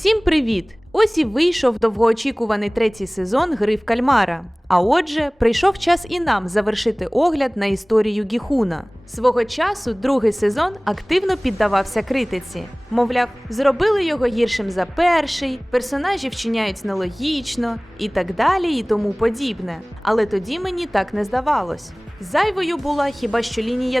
Всім привіт! Ось і вийшов довгоочікуваний третій сезон гри в кальмара. А отже, прийшов час і нам завершити огляд на історію Гіхуна. Свого часу другий сезон активно піддавався критиці. Мовляв, зробили його гіршим за перший, персонажі вчиняють нелогічно і так далі, і тому подібне. Але тоді мені так не здавалось. Зайвою була хіба що лінія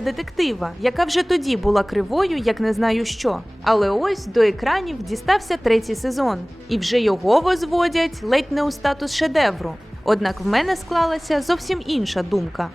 детектива, яка вже тоді була кривою, як не знаю що. Але ось до екранів дістався третій сезон, і вже його возводять ледь не у статус шедевру. Однак в мене склалася зовсім інша думка.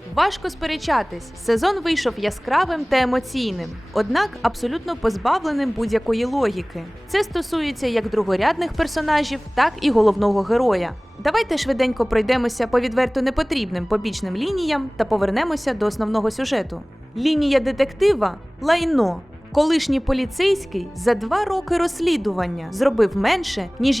Важко сперечатись, сезон вийшов яскравим та емоційним, однак абсолютно позбавленим будь-якої логіки. Це стосується як другорядних персонажів, так і головного героя. Давайте швиденько пройдемося по відверто непотрібним побічним лініям та повернемося до основного сюжету. Лінія детектива лайно. Колишній поліцейський за два роки розслідування зробив менше, ніж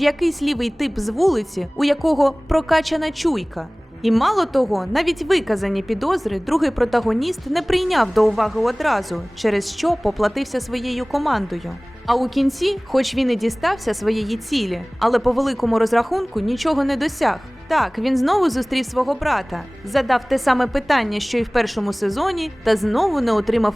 якийсь лівий тип з вулиці, у якого прокачана чуйка. І мало того, навіть виказані підозри другий протагоніст не прийняв до уваги одразу, через що поплатився своєю командою. А у кінці, хоч він і дістався своєї цілі, але по великому розрахунку нічого не досяг. Так, він знову зустрів свого брата, задав те саме питання, що й в першому сезоні, та знову не отримав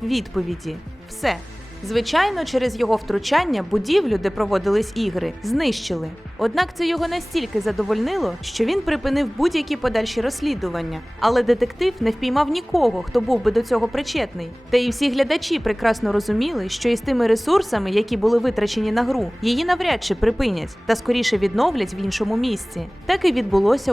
відповіді. Все. Звичайно, через його втручання будівлю, де проводились ігри, знищили. Однак це його настільки задовольнило, що він припинив будь-які подальші розслідування. Але детектив не впіймав нікого, хто був би до цього причетний. Та і всі глядачі прекрасно розуміли, що із тими ресурсами, які були витрачені на гру, її навряд чи припинять та скоріше відновлять в іншому місці. Так і відбулося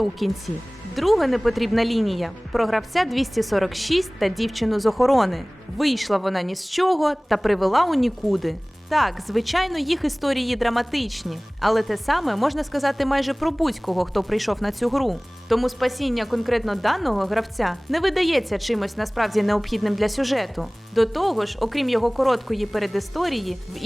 у кінці. Друга непотрібна лінія про гравця 246 та дівчину з охорони. Вийшла вона ні з чого та привела у нікуди. Так, звичайно, їх історії драматичні, але те саме можна сказати майже про будь-кого, хто прийшов на цю гру. Тому спасіння конкретно даного гравця не видається чимось насправді необхідним для сюжету. До того ж, окрім його короткої передісторії, в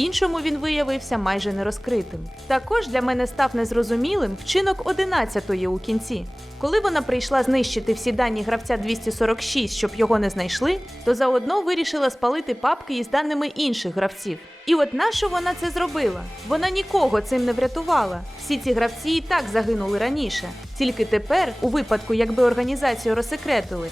іншому він виявився майже нерозкритим. Також для мене став незрозумілим вчинок 11-ї у кінці. Коли вона прийшла знищити всі дані гравця 246, щоб його не знайшли, то заодно вирішила спалити папки із даними інших гравців. І от нащо вона це зробила? Вона нікого цим не врятувала. Всі ці гравці і так загинули раніше. Тільки тепер, у випадку, якби організацію розсекретили,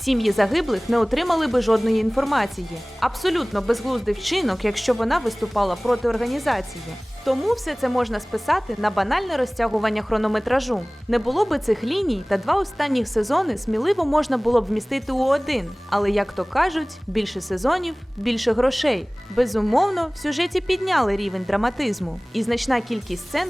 сім'ї загиблих не отримали би жодної інформації. Абсолютно безглуздий вчинок, якщо вона виступала проти організації. Тому все це можна списати на банальне розтягування хронометражу. Не було би цих ліній, та два останніх сезони сміливо можна було б вмістити у один. Але як то кажуть, більше сезонів, більше грошей. Безумовно, в сюжеті підняли рівень драматизму, і значна кількість сцен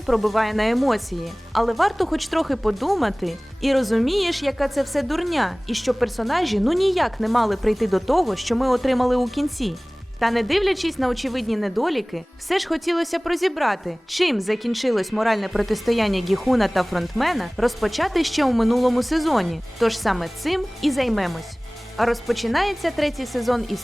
пробиває на емоції. Але варто хоч трохи подумати, і розумієш, яка це все дурня, і що персонажі ну ніяк не мали прийти до того, що ми отримали у кінці. Та не дивлячись на очевидні недоліки, все ж хотілося прозібрати, чим закінчилось моральне протистояння Гіхуна та фронтмена, розпочати ще у минулому сезоні. Тож саме цим і займемось. А розпочинається третій сезон із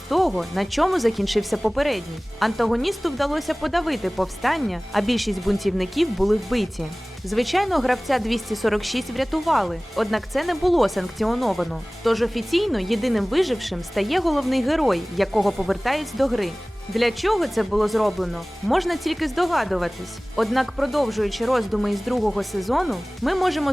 того, на чому закінчився попередній. Антагоністу вдалося подавити повстання, а більшість бунтівників були вбиті. Звичайно, гравця 246 врятували, однак це не було санкціоновано. Тож офіційно єдиним вижившим стає головний герой, якого повертають до гри. Для чого це було зроблено, можна тільки здогадуватись. Однак, продовжуючи роздуми із другого сезону, ми можемо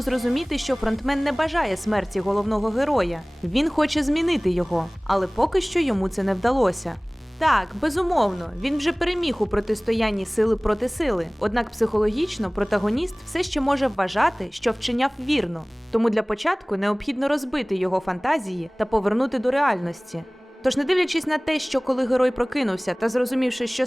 зрозуміти, що фронтмен не бажає смерті головного героя. Він хоче змінити його, але поки що йому це не вдалося. Так, безумовно, він вже переміг у протистоянні сили проти сили. Однак психологічно протагоніст все ще може вважати, що вчиняв вірно. Тому для початку необхідно розбити його фантазії та повернути до реальності. Тож, не дивлячись на те, що коли герой прокинувся та зрозумівши, що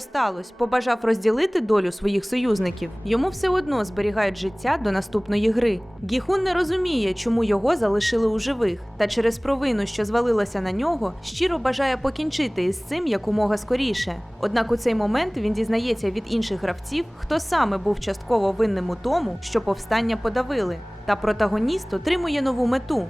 сталося, побажав розділити долю своїх союзників, йому все одно зберігають життя до наступної гри. Гіхун не розуміє, чому його залишили у живих, та через провину, що звалилася на нього, щиро бажає покінчити із цим якомога скоріше. Однак у цей момент він дізнається від інших гравців, хто саме був частково винним у тому, що повстання подавили. Та протагоніст отримує нову мету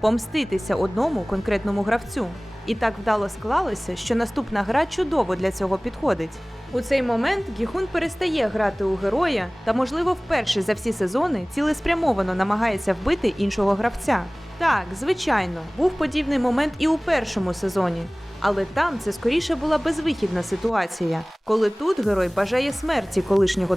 помститися одному конкретному гравцю. І так вдало склалося, що наступна гра чудово для цього підходить. У цей момент Гіхун перестає грати у героя та, можливо, вперше за всі сезони цілеспрямовано намагається вбити іншого гравця. Так, звичайно, був подібний момент і у першому сезоні. Але там це скоріше була безвихідна ситуація, коли тут герой бажає смерті колишнього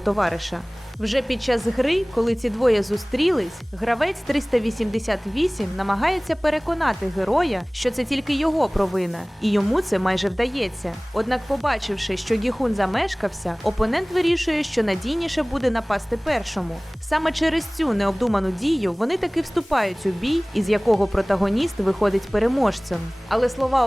товариша. Вже під час гри, коли ці двоє зустрілись, гравець 388 намагається переконати героя, що це тільки його провина, і йому це майже вдається. Однак, побачивши, що Гіхун замешкався, опонент вирішує, що надійніше буде напасти першому. Саме через цю необдуману дію вони таки вступають у бій, із якого протагоніст виходить переможцем. Але слова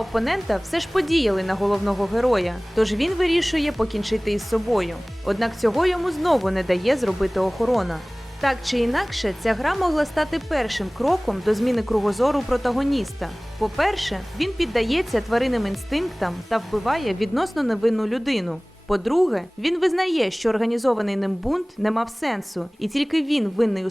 опонента все ж подіяли на головного героя, тож він вирішує покінчити із собою. Однак цього йому знову не дає зробити охорона. Так чи інакше, ця гра могла стати першим кроком до зміни кругозору протагоніста. По-перше, він піддається тваринним інстинктам та вбиває відносно невинну людину. По-друге, він визнає, що організований ним бунт не мав сенсу, і тільки він винний у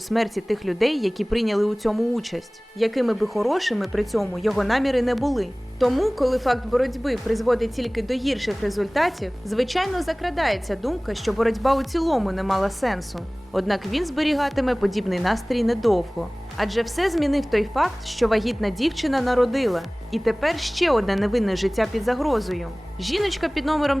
смерті тих людей, які прийняли у цьому участь, якими би хорошими при цьому його наміри не були. Тому, коли факт боротьби призводить тільки до гірших результатів, звичайно закрадається думка, що боротьба у цілому не мала сенсу. Однак він зберігатиме подібний настрій недовго. Адже все змінив той факт, що вагітна дівчина народила, і тепер ще одне невинне життя під загрозою. Жіночка під номером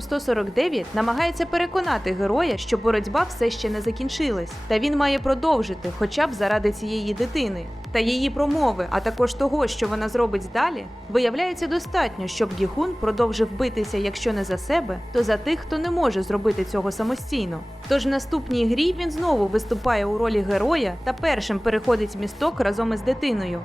149 намагається переконати героя, що боротьба все ще не закінчилась, та він має продовжити, хоча б заради цієї дитини. Та її промови, а також того, що вона зробить далі, виявляється достатньо, щоб Гіхун продовжив битися, якщо не за себе, то за тих, хто не може зробити цього самостійно. Тож в наступній грі він знову виступає у ролі героя та першим переходить місток разом із дитиною,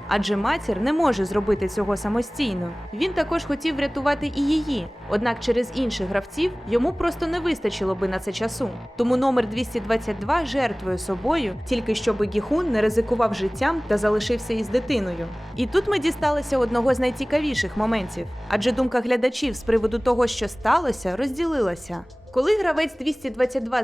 адже матір не може зробити цього самостійно. Він також хотів врятувати і її, однак через інших гравців йому просто не вистачило би на це часу. Тому номер 222 жертвує собою, тільки щоб Гіхун не ризикував життям та залишився із дитиною. І тут ми дісталися одного з найцікавіших моментів, адже думка глядачів з приводу того, що сталося, розділилася. Коли гравець 222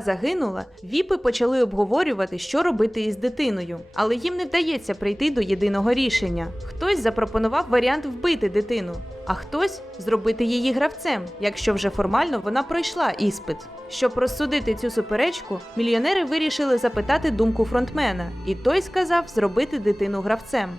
загинула, віпи почали обговорювати, що робити із дитиною, але їм не вдається прийти до єдиного рішення. Хтось запропонував варіант вбити дитину, а хтось зробити її гравцем, якщо вже формально вона пройшла іспит. Щоб розсудити цю суперечку, мільйонери вирішили запитати думку фронтмена, і той сказав зробити дитину гравцем.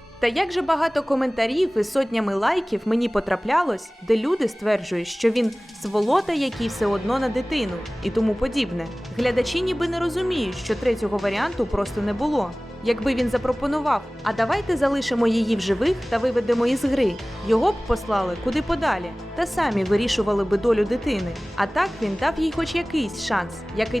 Та як же багато коментарів і сотнями лайків мені потраплялось, де люди стверджують, що він сволота, який все одно на дитину, і тому подібне. Глядачі ніби не розуміють, що третього варіанту просто не було. Якби він запропонував, а давайте залишимо її в живих та виведемо із гри, його б послали куди подалі, та самі вирішували би долю дитини. А так він дав їй хоч якийсь шанс, який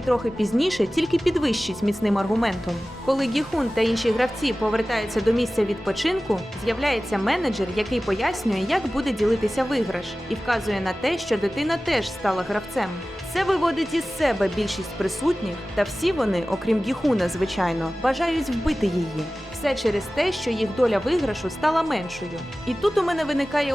трохи пізніше тільки підвищить міцним аргументом. Коли Гіхун та інші гравці повертаються до місця відпочинку, з'являється менеджер, який пояснює, як буде ділитися виграш, і вказує на те, що дитина теж стала гравцем. Це виводить із себе більшість присутніх, та всі вони, окрім Гіхуна, звичайно, бажають вбити її. Все через те, що їх доля виграшу стала меншою. І тут у мене виникає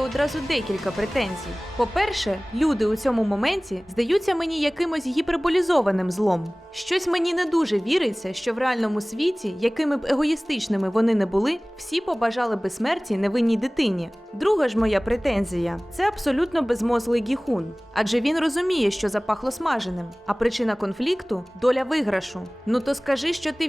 одразу декілька претензій. По-перше, люди у цьому моменті здаються мені якимось гіперболізованим злом. Щось мені не дуже віриться, що в реальному світі, якими б егоїстичними вони не були, всі побажали би смерті невинній дитині. Друга ж моя претензія це абсолютно безмозлий гіхун, адже він розуміє, що запахло смаженим, а причина конфлікту доля виграшу. Ну то скажи, що ти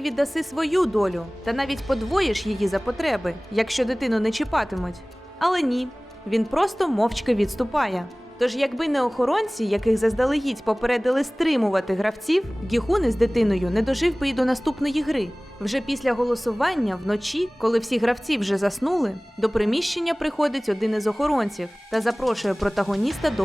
віддаси свою долю, та навіть подвоїш її за потреби, якщо дитину не чіпатимуть. Але ні, він просто мовчки відступає. Тож, якби не охоронці, яких заздалегідь попередили стримувати гравців, Гіхун із дитиною не дожив би і до наступної гри. Вже після голосування вночі, коли всі гравці вже заснули, до приміщення приходить один із охоронців та запрошує протагоніста до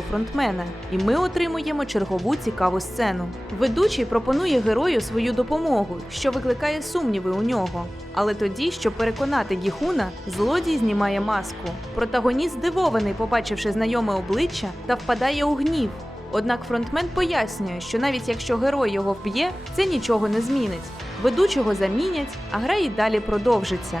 фронтмена, і ми отримуємо чергову цікаву сцену. Ведучий пропонує герою свою допомогу, що викликає сумніви у нього. Але тоді, щоб переконати Гіхуна, злодій знімає маску. Протагоніст здивований, побачивши знайоме обличчя, та впадає у гнів. Однак фронтмен пояснює, що навіть якщо герой його вб'є, це нічого не змінить. Ведучого замінять, а гра і далі продовжиться.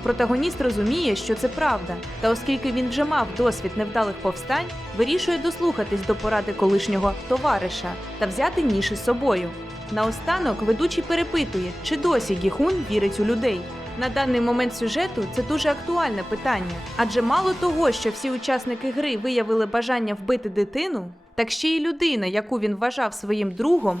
Протагоніст розуміє, що це правда, та оскільки він вже мав досвід невдалих повстань, вирішує дослухатись до поради колишнього товариша та взяти ніж із собою. Наостанок ведучий перепитує, чи досі Гіхун вірить у людей. На даний момент сюжету це дуже актуальне питання, адже мало того, що всі учасники гри виявили бажання вбити дитину, так ще й людина, яку він вважав своїм другом,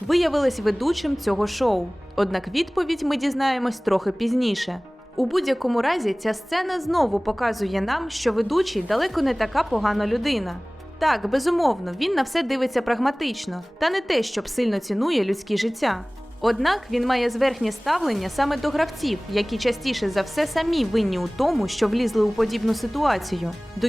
виявилась ведучим цього шоу. Однак відповідь ми дізнаємось трохи пізніше. У будь-якому разі ця сцена знову показує нам, що ведучий далеко не така погана людина. Так, безумовно, він на все дивиться прагматично, та не те, щоб сильно цінує людські життя. Однак він має зверхнє ставлення саме до гравців, які частіше за все самі винні у тому, що влізли у подібну ситуацію. До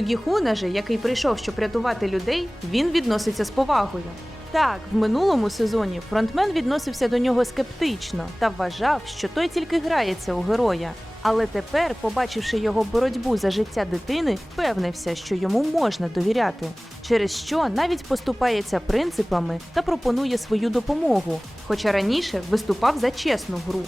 Гіхуна же, який прийшов, щоб рятувати людей, він відноситься з повагою. Так, в минулому сезоні фронтмен відносився до нього скептично та вважав, що той тільки грається у героя. Але тепер, побачивши його боротьбу за життя дитини, впевнився, що йому можна довіряти, через що навіть поступається принципами та пропонує свою допомогу, хоча раніше виступав за чесну гру.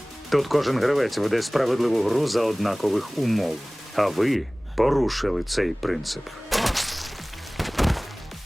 Тут кожен гравець веде справедливу гру за однакових умов. А ви порушили цей принцип.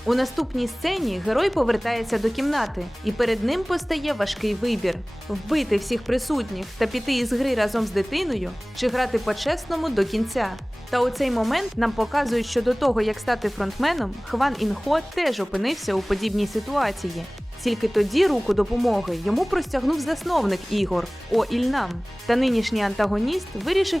У наступній сцені герой повертається до кімнати, і перед ним постає важкий вибір: вбити всіх присутніх та піти із гри разом з дитиною, чи грати по-чесному до кінця. Та у цей момент нам показують, що до того, як стати фронтменом, Хван Інхо теж опинився у подібній ситуації. Тільки тоді руку допомоги йому простягнув засновник ігор О Ільнам. Та нинішній антагоніст вирішив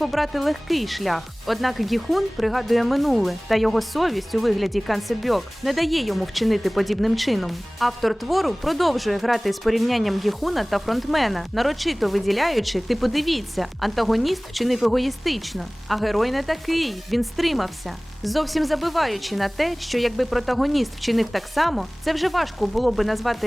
обрати легкий шлях. Однак Гіхун пригадує минуле, та його совість у вигляді Кансебьок не дає йому вчинити подібним чином. Автор твору продовжує грати з порівнянням Гіхуна та фронтмена, нарочито виділяючи, ти подивіться, антагоніст вчинив егоїстично, а герой не такий, він стримався. Зовсім забиваючи на те, що якби протагоніст вчинив так само, це вже важко було би назвати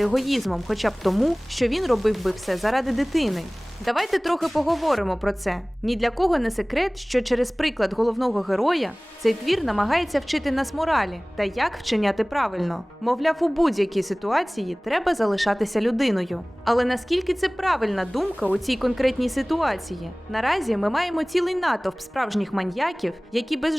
егоїзмом, хоча б тому, що він робив би все заради дитини. Давайте трохи поговоримо про це. Ні для кого не секрет, що через приклад головного героя цей твір намагається вчити нас моралі та як вчиняти правильно. Мовляв, у будь-якій ситуації треба залишатися людиною. Але наскільки це правильна думка у цій конкретній ситуації? Наразі ми маємо цілий натовп справжніх маньяків, які без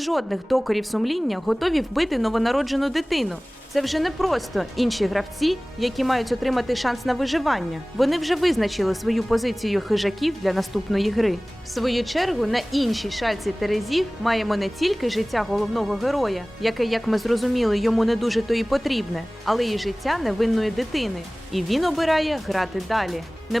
жодних докорів сумління готові вбити новонароджену дитину. Це вже не просто інші гравці, які мають отримати шанс на виживання. Вони вже визначили свою позицію хижаків для наступної гри. В свою чергу на іншій шальці Терезів маємо не тільки життя головного героя, яке, як ми зрозуміли, йому не дуже то і потрібне, але й життя невинної дитини. І він обирає грати далі. Не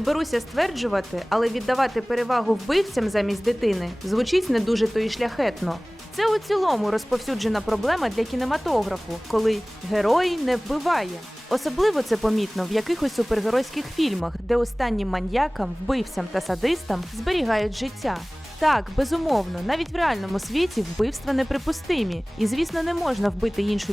беруся стверджувати, але віддавати перевагу вбивцям замість дитини звучить не дуже то і шляхетно. Це у цілому розповсюджена проблема для кінематографу, коли герой не вбиває. Особливо це помітно в якихось супергеройських фільмах, де останнім маньякам, вбивцям та садистам зберігають життя. Так, безумовно, навіть в реальному світі вбивства неприпустимі, і звісно, не можна вбити іншу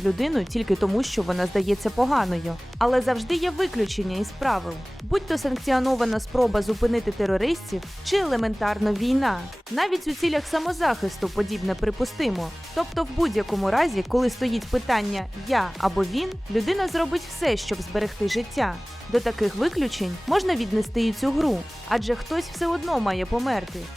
людину тільки тому, що вона здається поганою. Але завжди є виключення із правил, будь то санкціонована спроба зупинити терористів чи елементарно війна. Навіть у цілях самозахисту подібне припустимо. Тобто, в будь-якому разі, коли стоїть питання я або він, людина зробить все, щоб зберегти життя. До таких виключень можна віднести і цю гру, адже хтось все одно має померти.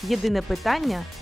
Єдине питання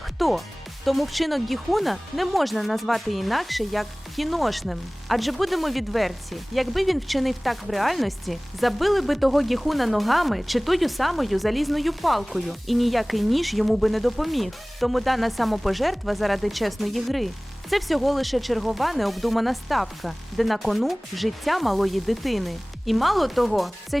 хто? Тому вчинок Гіхуна не можна назвати інакше як кіношним. Адже будемо відверті, якби він вчинив так в реальності, забили би того Гіхуна ногами чи тою самою залізною палкою, і ніякий ніж йому би не допоміг. Тому дана самопожертва заради чесної гри. Це всього лише чергова необдумана ставка, де на кону життя малої дитини. І мало того, це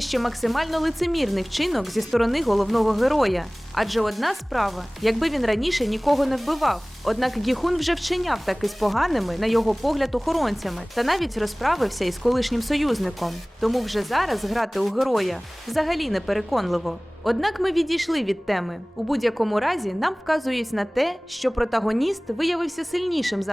ще максимально лицемірний вчинок зі сторони головного героя. Адже одна справа, якби він раніше нікого не вбивав. Однак Гіхун вже вчиняв таки з поганими, на його погляд, охоронцями та навіть розправився із колишнім союзником. Тому вже зараз грати у героя взагалі не переконливо. Однак ми відійшли від теми. У будь-якому разі нам вказують на те, що протагоніст виявився сильнішим за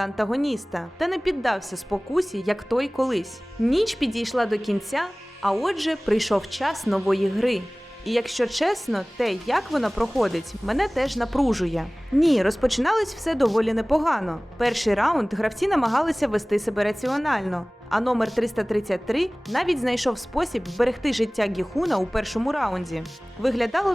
антагоніста та не піддався спокусі, як той колись. Ніч підійшла до кінця, а отже, прийшов час нової гри. І якщо чесно, те, як вона проходить, мене теж напружує. Ні, розпочиналось все доволі непогано. Перший раунд гравці намагалися вести себе раціонально. А номер 333 навіть знайшов спосіб вберегти життя Гіхуна у першому раунді. Виглядало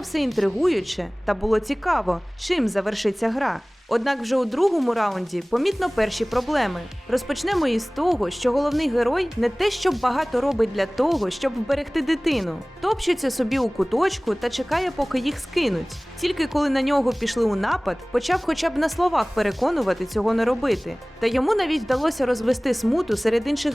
все інтригуюче та було цікаво, чим завершиться гра. Однак вже у другому раунді помітно перші проблеми. Розпочнемо із того, що головний герой не те, щоб багато робить для того, щоб вберегти дитину, топчеться собі у куточку та чекає, поки їх скинуть. Тільки коли на нього пішли у напад, почав хоча б на словах переконувати цього не робити. Та йому навіть вдалося розвести смуту серед інших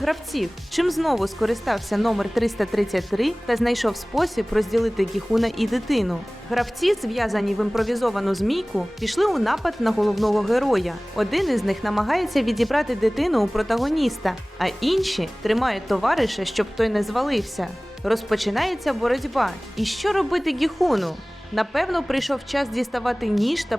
гравців, чим знову скористався номер 333 та знайшов спосіб розділити Гіхуна і дитину. Гравці, зв'язані в імпровізовану змійку, пішли у напад на головного героя. Один із них намагається відібрати дитину у протагоніста, а інші тримають товариша, щоб той не звалився. Розпочинається боротьба. І що робити Гіхуну? Напевно, прийшов час діставати ніж та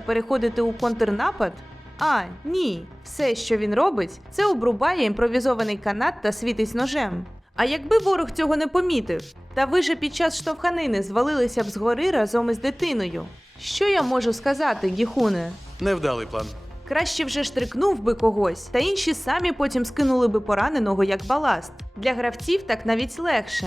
переходити у контрнапад? А, ні. Все, що він робить, це обрубає імпровізований канат та світить ножем. А якби ворог цього не помітив, та ви же під час штовханини звалилися б згори разом із дитиною. Що я можу сказати, Гіхуне? Невдалий план. Краще вже штрикнув би когось, та інші самі потім скинули би пораненого як баласт. Для гравців так навіть легше.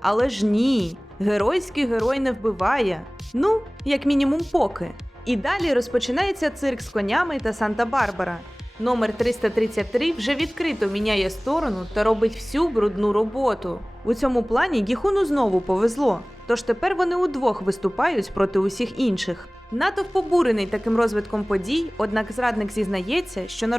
Але ж ні, геройський герой не вбиває. Ну, як мінімум, поки. І далі розпочинається цирк з конями та Санта-Барбара. Номер 333 вже відкрито міняє сторону та робить всю брудну роботу. У цьому плані Гіхуну знову повезло. Тож тепер вони удвох виступають проти усіх інших. Натов побурений таким розвитком подій, однак зрадник зізнається, що на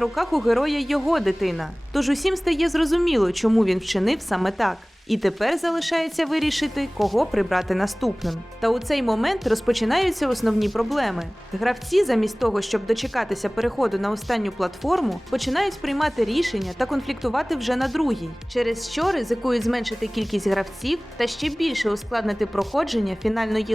руках у героя його дитина. Тож усім стає зрозуміло, чому він вчинив саме так. І тепер залишається вирішити, кого прибрати наступним. Та у цей момент розпочинаються основні проблеми. Гравці, замість того, щоб дочекатися переходу на останню платформу, починають приймати рішення та конфліктувати вже на другій, через що ризикують зменшити кількість гравців та ще більше ускладнити проходження фінальної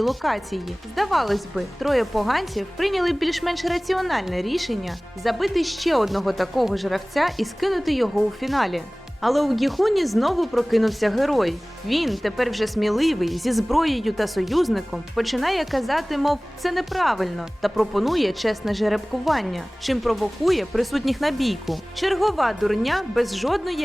локації. Здавалось би, троє поганців прийняли більш-менш раціональне рішення забити ще одного такого ж гравця і скинути його у фіналі. Але у Гіхуні знову прокинувся герой. Він, тепер вже сміливий, зі зброєю та союзником, починає казати, мов це неправильно, та пропонує чесне жеребкування, чим провокує присутніх на бійку. Чергова дурня без жодної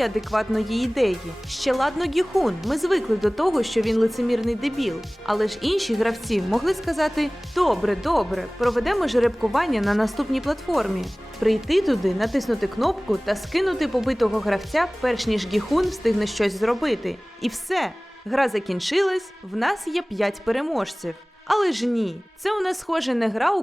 адекватної ідеї. Ще ладно Гіхун, ми звикли до того, що він лицемірний дебіл. Але ж інші гравці могли сказати: добре, добре, проведемо жеребкування на наступній платформі. Прийти туди, натиснути кнопку та скинути побитого гравця, перш ніж Гіхун встигне щось зробити. І все. Гра закінчилась, в нас є 5 переможців. Але ж ні, це у нас схоже не гра у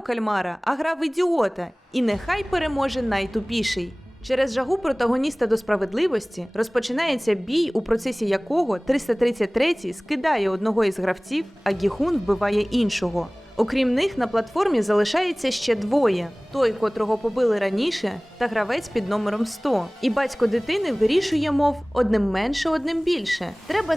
кальмара, а гра в ідіота. І нехай переможе найтупіший. Через жагу протагоніста до справедливості розпочинається бій, у процесі якого 333 скидає одного із гравців, а Гіхун вбиває іншого. Окрім них, на платформі залишається ще двоє: той, котрого побили раніше, та гравець під номером 100. І батько дитини вирішує, мов одним менше, одним більше. Треба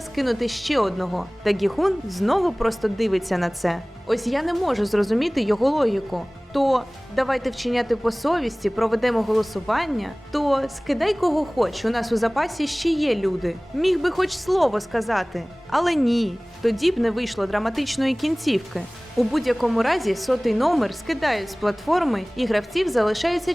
скинути ще одного. Та Гіхун знову просто дивиться на це. Ось я не можу зрозуміти його логіку. То давайте вчиняти по совісті, проведемо голосування, то скидай кого хоч. У нас у запасі ще є люди. Міг би хоч слово сказати. Але ні, тоді б не вийшло драматичної кінцівки. У будь-якому разі сотий номер скидають з платформи, і гравців залишається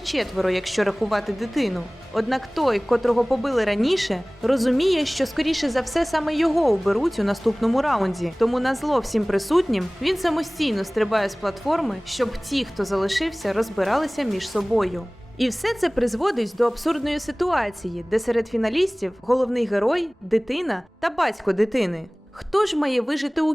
четверо, якщо рахувати дитину. Однак той, котрого побили раніше, розуміє, що скоріше за все саме його оберуть у наступному раунді. Тому на зло всім присутнім він самостійно стрибає з платформи, щоб ті, хто залишився, розбиралися між собою. І все це призводить до абсурдної ситуації, де серед фіналістів головний герой, дитина та батько дитини. Хто ж має вижити у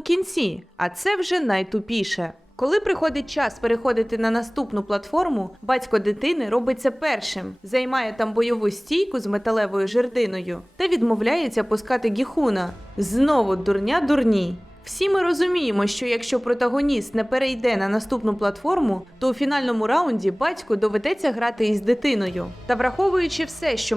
кінці? А це вже найтупіше. Коли приходить час переходити на наступну платформу, батько дитини робиться першим, займає там бойову стійку з металевою жердиною та відмовляється пускати гіхуна. Знову дурня дурні. Всі ми розуміємо, що якщо протагоніст не перейде на наступну платформу, то у фінальному раунді батьку доведеться грати із дитиною. Та враховуючи все, що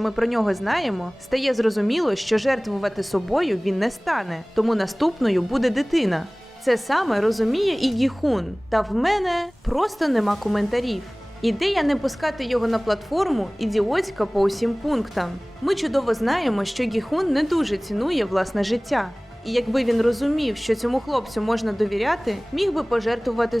ми про нього знаємо, стає зрозуміло, що жертвувати собою він не стане, тому наступною буде дитина. Це саме розуміє і Гіхун. Та в мене просто нема коментарів. Ідея не пускати його на платформу ідіотська по усім пунктам. Ми чудово знаємо, що Гіхун не дуже цінує власне життя. І якби він розумів, що цьому хлопцю можна довіряти, міг би пожертвувати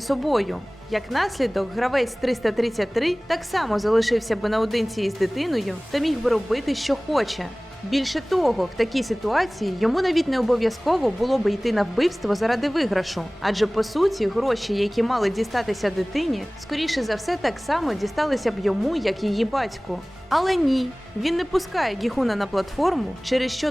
собою. Як наслідок, гравець 333 так само залишився би наодинці із дитиною та міг би робити, що хоче. Більше того, в такій ситуації йому навіть не обов'язково було би йти на вбивство заради виграшу, адже по суті гроші, які мали дістатися дитині, скоріше за все так само дісталися б йому, як її батьку. Але ні, він не пускає Гіхуна на платформу, через що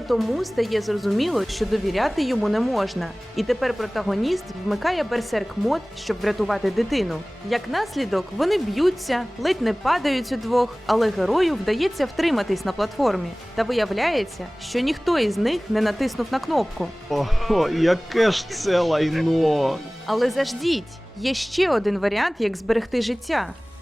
тому стає зрозуміло, що довіряти йому не можна. І тепер протагоніст вмикає берсерк мод, щоб врятувати дитину. Як наслідок, вони б'ються, ледь не падають удвох, але герою вдається втриматись на платформі. Та виявляється, що ніхто із них не натиснув на кнопку. Ого, яке ж це лайно. Але заждіть, є ще один варіант, як зберегти життя.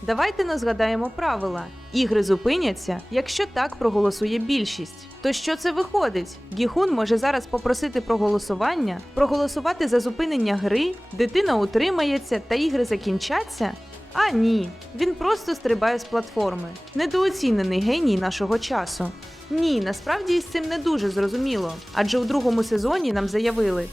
Давайте не згадаємо правила. Ігри зупиняться, якщо так проголосує більшість. То що це виходить? Гіхун може зараз попросити про голосування, проголосувати за зупинення гри, дитина утримається та ігри закінчаться? А ні, він просто стрибає з платформи. Недооцінений геній нашого часу. Ні, насправді із цим не дуже зрозуміло, адже у другому сезоні нам заявили,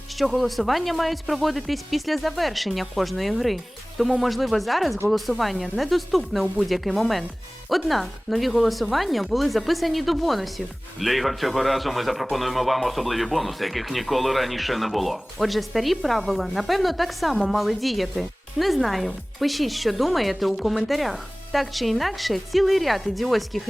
що голосування мають проводитись після завершення кожної гри. Тому, можливо, зараз голосування недоступне у будь-який момент. Однак нові голосування були записані до бонусів. Для ігор цього разу ми запропонуємо вам особливі бонуси, яких ніколи раніше не було. Отже, старі правила, напевно, так само мали діяти. Не знаю. Пишіть, що думаєте у коментарях. Так чи інакше, цілий ряд ідіотських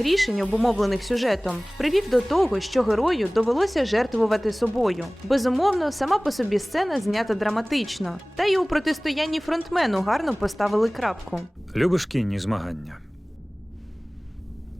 рішень, обумовлених сюжетом, привів до того, що герою довелося жертвувати собою. Безумовно, сама по собі сцена знята драматично, та й у протистоянні фронтмену гарно поставили крапку. Любиш кінні змагання?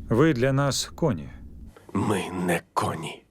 Ви для нас коні. Ми не коні.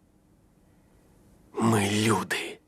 Ми люди.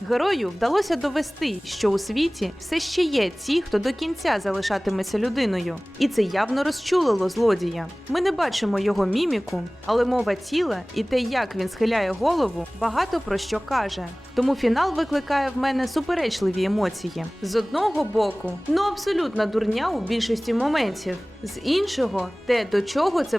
Герою вдалося довести, що у світі все ще є ті, хто до кінця залишатиметься людиною, і це явно розчулило злодія. Ми не бачимо його міміку, але мова тіла і те, як він схиляє голову, багато про що каже. Тому фінал викликає в мене суперечливі емоції. З одного боку, ну абсолютна дурня у більшості моментів. З іншого, те, до чого це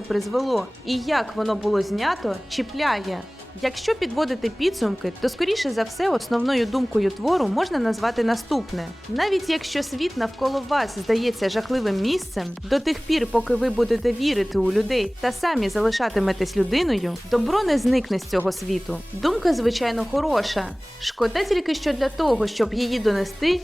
призвело, і як воно було знято, чіпляє. Якщо підводити підсумки, то скоріше за все основною думкою твору можна назвати наступне: навіть якщо світ навколо вас здається жахливим місцем, до тих пір, поки ви будете вірити у людей та самі залишатиметесь людиною, добро не зникне з цього світу. Думка, звичайно, хороша. Шкода тільки що для того, щоб її донести,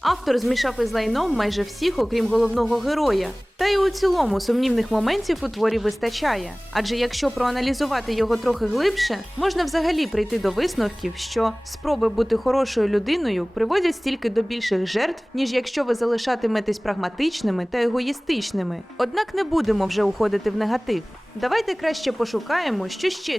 автор змішав із лайном майже всіх, окрім головного героя. Та й у цілому сумнівних моментів у творі вистачає. Адже якщо проаналізувати його трохи глибше, можна взагалі прийти до висновків, що спроби бути хорошою людиною приводять стільки до більших жертв, ніж якщо ви залишатиметесь прагматичними та егоїстичними. Однак не будемо вже уходити в негатив. Давайте краще пошукаємо, що ще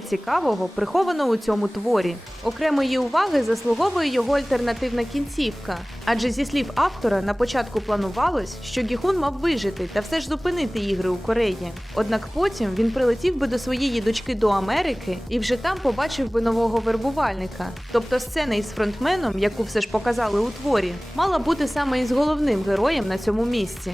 цікавого приховано у цьому творі. Окремої уваги заслуговує його альтернативна кінцівка. Адже зі слів автора на початку планувалось, що Гіхун мав вижити та все ж зупинити ігри у Кореї. Однак потім він прилетів би до своєї дочки до Америки і вже там побачив би нового вербувальника. Тобто сцена із фронтменом, яку все ж показали у творі, мала бути саме із головним героєм на цьому місці.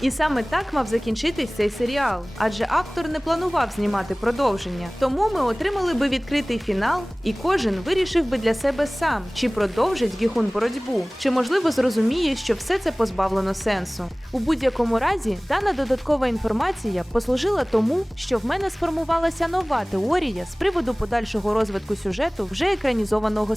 І саме так мав закінчитись цей серіал, адже автор не планував знімати продовження. Тому ми отримали би відкритий фінал, і кожен вирішив би для себе сам, чи продовжить Гіхун боротьбу, чи можливо зрозуміє, що все це позбавлено сенсу. У будь-якому разі, дана додаткова інформація послужила тому, що в мене сформувалася нова теорія з приводу подальшого розвитку сюжету вже екранізованого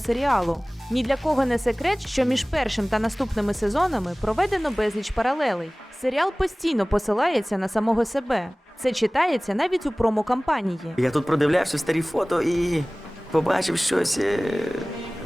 серіалу. Ні для кого не секрет, що між першим та наступними сезонами проведено безліч паралелей. Серіал постійно посилається на самого себе. Це читається навіть у промо-кампанії. Я тут продивлявся старі фото і побачив щось е,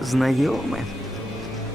знайоме.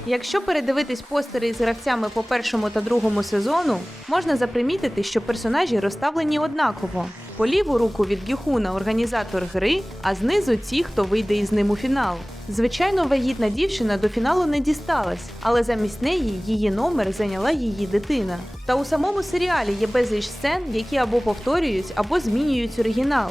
Якщо передивитись постери із гравцями по першому та другому сезону, можна запримітити, що персонажі розставлені однаково. По ліву руку від Гюхуна організатор гри, а знизу ті, хто вийде із ним у фінал. Звичайно, вагітна дівчина до фіналу не дісталась, але замість неї її номер зайняла її дитина. Та у самому серіалі є безліч сцен, які або повторюють, або змінюють оригінал.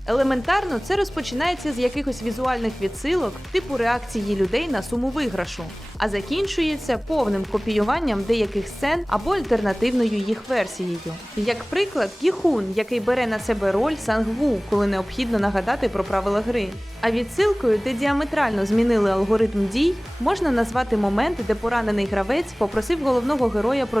Елементарно це розпочинається з якихось візуальних відсилок, типу реакції людей на суму виграшу, а закінчується повним копіюванням деяких сцен або альтернативною їх версією. Як приклад, Гіхун, який бере на себе роль Сангву, коли необхідно нагадати про правила гри. А відсилкою, де діаметрально змінили алгоритм дій, можна назвати момент, де поранений гравець попросив головного героя про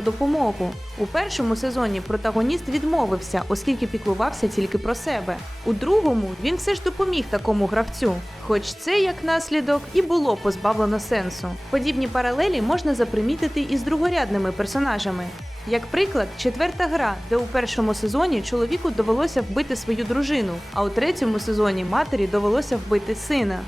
допомогу. У першому сезоні протагоніст відмовився, оскільки піклувався тільки про себе. У другому він все ж допоміг такому гравцю. Хоч це, як наслідок, і було позбавлено сенсу. Подібні паралелі можна запримітити і з другорядними персонажами. Як приклад, четверта гра, де у першому сезоні чоловіку довелося вбити свою дружину, а у третьому сезоні матері довелося вбити сина.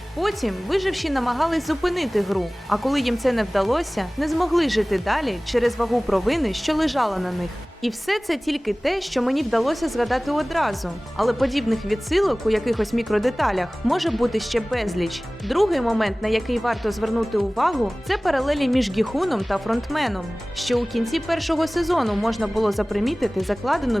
Потім виживші намагались зупинити гру, а коли їм це не вдалося, не змогли жити далі через вагу провини, що лежала на них. І все це тільки те, що мені вдалося згадати одразу. Але подібних відсилок у якихось мікродеталях може бути ще безліч. Другий момент, на який варто звернути увагу, це паралелі між Гіхуном та фронтменом. Що у кінці першого сезону можна було запримітити закладену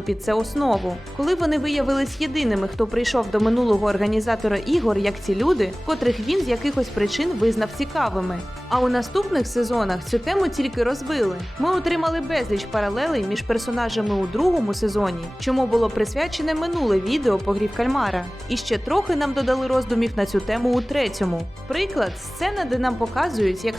під це основу, коли вони виявились єдиними, хто прийшов до минулого організатора ігор, як ці люди, котрих він з якихось причин визнав цікавими. А у наступних сезонах цю тему тільки розвили. Ми отримали безліч паралелей між персонажами у другому сезоні, чому було присвячене минуле відео по грі кальмара. І ще трохи нам додали роздумів на цю тему у третьому. Приклад сцена, де нам показують, як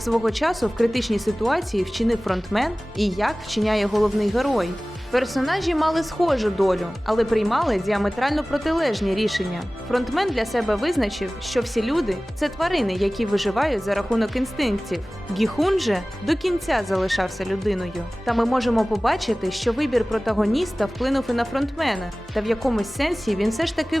свого часу в критичній ситуації вчинив фронтмен і як вчиняє головний герой. Персонажі мали схожу долю, але приймали діаметрально протилежні рішення. Фронтмен для себе визначив, що всі люди це тварини, які виживають за рахунок інстинктів. Гіхун же до кінця залишався людиною. Та ми можемо побачити, що вибір протагоніста вплинув і на фронтмена, та в якомусь сенсі він все ж таки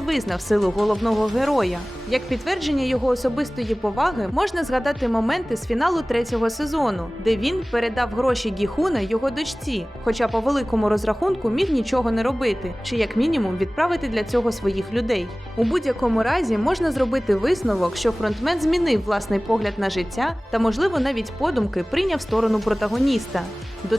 визнав силу головного героя. Як підтвердження його особистої поваги можна згадати моменти з фіналу третього сезону, де він передав гроші Гіхуна його дочці, хоча по великому розрахунку міг нічого не робити, чи як мінімум відправити для цього своїх людей. У будь-якому разі можна зробити висновок, що фронтмен змінив власний погляд на життя та, можливо, навіть подумки прийняв сторону протагоніста. До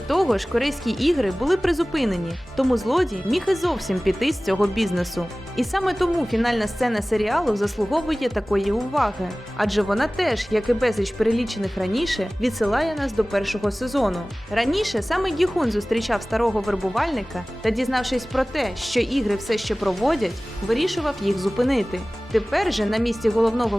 того ж, корейські ігри були призупинені, тому злодій міг і зовсім піти з цього бізнесу. І саме тому фінальна сцена серіалу заслуговує такої уваги, адже вона теж, як і безліч перелічених раніше, відсилає нас до першого сезону. Раніше саме Гіхун зустрічав старого вербувальника та, дізнавшись про те, що ігри все ще проводять, вирішував їх зупинити. Тепер же на місці головного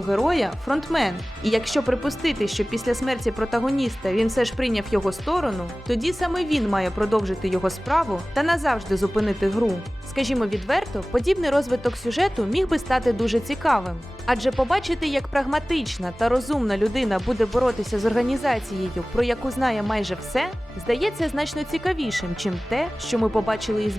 героя фронтмен. І якщо припустити, що після смерті протагоніста він все ж прийняв його сторону, тоді саме він має продовжити його справу та назавжди зупинити гру. Скажімо відверто, подібний розвиток сюжету міг би стати дуже цікавим. Адже побачити, як прагматична та розумна людина буде боротися з організацією, про яку знає майже все, здається значно цікавішим, чим те, що ми побачили із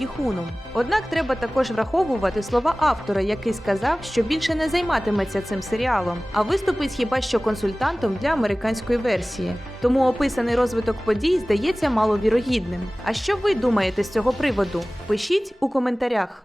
Гіхуном. Однак треба також враховувати слова автора, який сказав, що більше не займатиметься цим серіалом, а виступить хіба що консультантом для американської версії. Тому описаний розвиток подій здається маловірогідним. А що ви думаєте з цього приводу? Пишіть у коментарях.